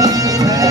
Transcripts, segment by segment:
É.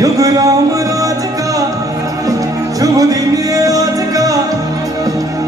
युग राम राज का शुभ दिन आज का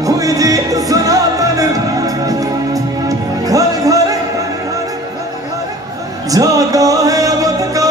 हुई जीत सनातन घर घर जाता है अवत का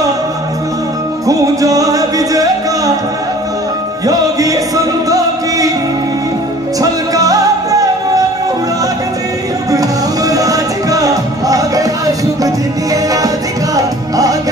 गूंजा है विजय का योगी संतों की छलका युग राम राज का आ गया शुभ दिन आज का आ गया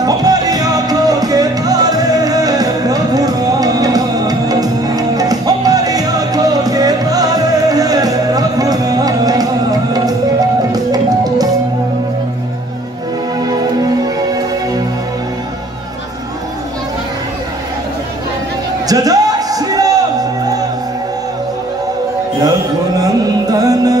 Sadana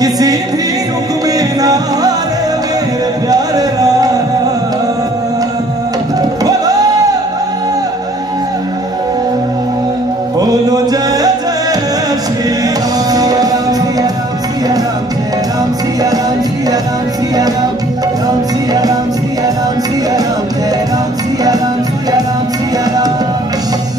किसी भी रुक में ना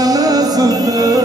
पवन सुत